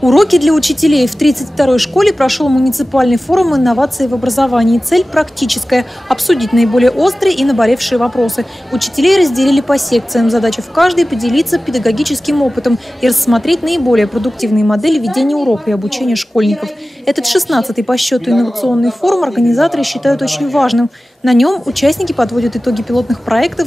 Уроки для учителей. В 32-й школе прошел муниципальный форум инноваций в образовании. Цель практическая – обсудить наиболее острые и наболевшие вопросы. Учителей разделили по секциям. Задача в каждой – поделиться педагогическим опытом и рассмотреть наиболее продуктивные модели ведения урока и обучения школьников. Этот 16-й по счету инновационный форум организаторы считают очень важным. На нем участники подводят итоги пилотных проектов,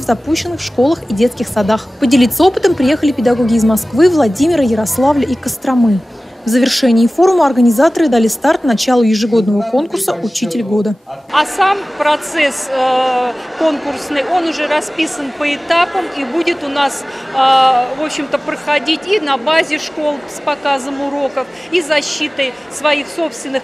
запущенных в школах и детских садах. Поделиться опытом приехали педагоги из Москвы, Владимира, Ярославля и Костромы. В завершении форума организаторы дали старт началу ежегодного конкурса «Учитель года». А сам процесс э, конкурсный, он уже расписан по этапам и будет у нас, э, в общем-то, проходить и на базе школ с показом уроков, и защитой своих собственных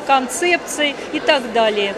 концепций и так далее.